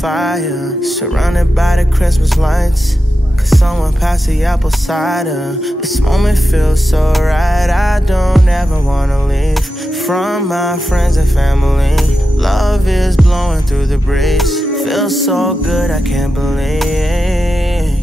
fire, surrounded by the Christmas lights. Cause someone passed the apple cider. This moment feels so right. I don't ever wanna leave from my friends and family. Love is blowing through the breeze. Feels so good, I can't believe.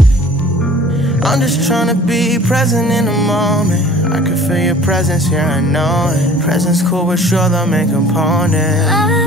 I'm just trying to be present in the moment. I can feel your presence here, I know it. Presence cool, but sure the main component.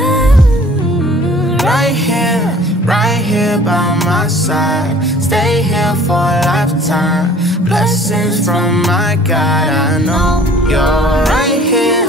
Right here, right here by my side. Stay here for a lifetime. Blessings from my God, I know you're right here,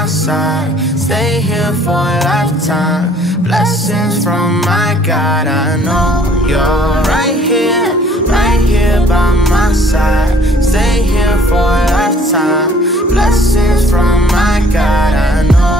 my side. Stay here for a lifetime. Blessings from my God, I know you're right here, right here by my side. Stay here for a lifetime. Blessings from my God, I know.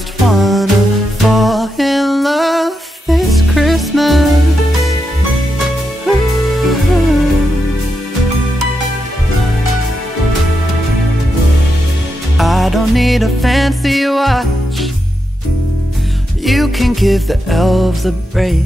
give the elves a break.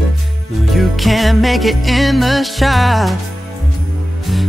No, you can't make it in the shop.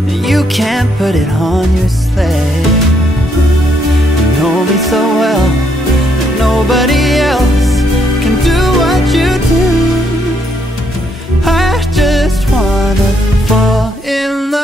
You can't put it on your sleigh. You know me so well. that Nobody else can do what you do. I just wanna fall in love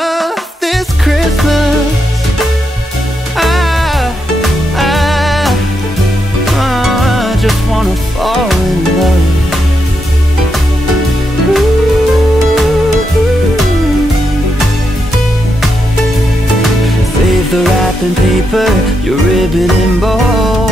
wrapping paper, your ribbon and bow.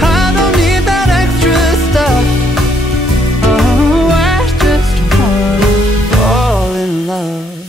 I don't need that extra stuff. Oh, I just wanna fall in love.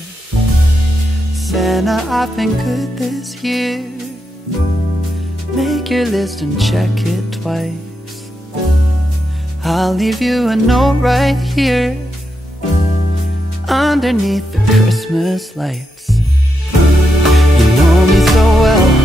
Santa, I've been good this year. Make your list and check it twice. I'll leave you a note right here underneath the Christmas lights. You know me so well, and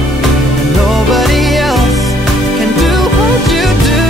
nobody else can do what you do.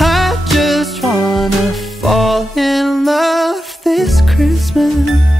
I just wanna fall in love this Christmas.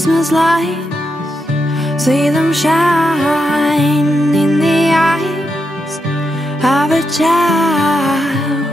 Christmas lights, see them shine in the eyes of a child.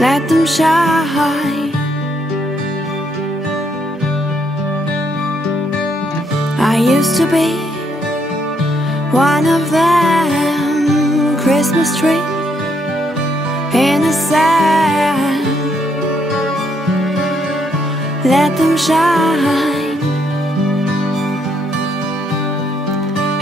Let them shine. I used to be one of them Christmas tree in the sand. Let them shine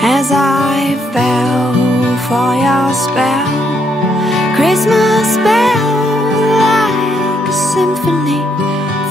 as I fell for your spell. Christmas bell like a symphony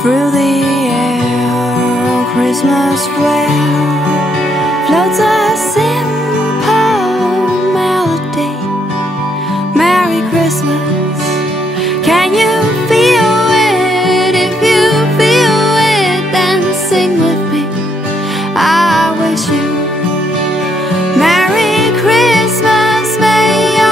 through the air. Christmas flare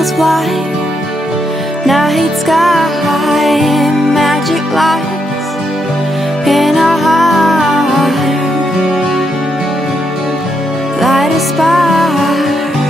Angels fly, night sky, magic lights in our heart. Light a spark.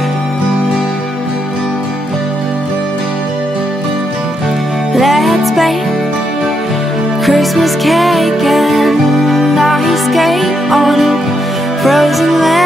Let's bake Christmas cake and ice skate on a frozen lake.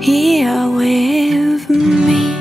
Here with me.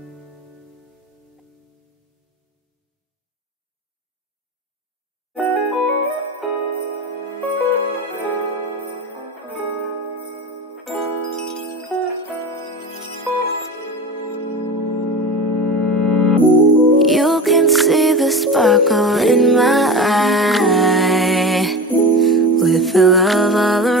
You can see the sparkle in my eye. With the love all around,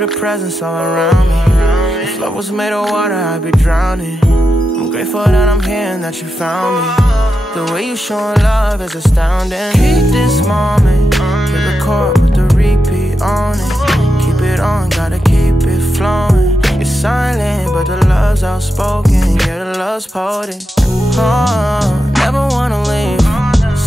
the presence all around me. If love was made of water, I'd be drowning. I'm grateful that I'm here and that you found me. The way you showing love is astounding. Keep this moment, hit record with the repeat on it. Keep it on, gotta keep it flowing. You're silent, but the love's outspoken. Yeah, the love's potent. Oh, never.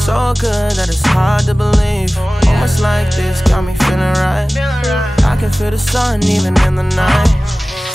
So good that it's hard to believe. Moments like this got me feeling right. I can feel the sun even in the night.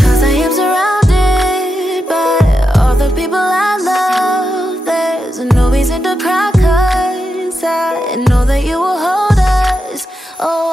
Cause I am surrounded by all the people I love. There's no reason to cry, cause I know that you will hold us. Oh,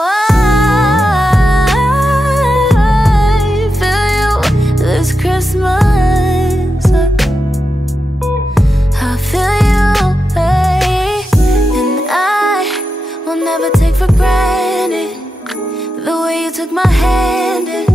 my hand and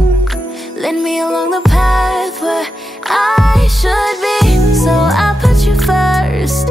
led me along the path where I should be. So I put you first.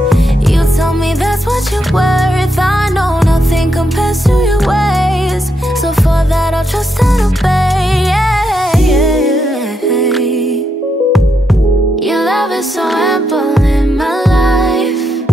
You told me that's what you're worth. I know nothing compares to your ways. So for that I'll trust and obey. Yeah, yeah. Your love is so ample in my life.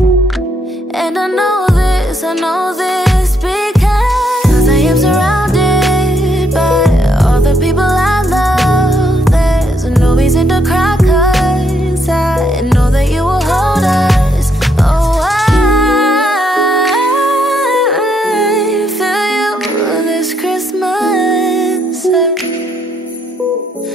And I know